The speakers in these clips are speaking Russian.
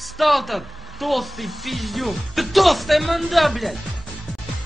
Стал так, толстый пиздюк. Ты толстая манда, блядь.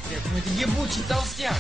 Блядь, ну это ебучий толстяк.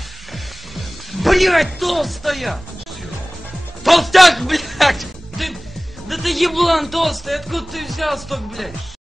Блядь, толстая. Толстяк, блядь. Ты, да ты еблан толстый, откуда ты взял столько, блядь?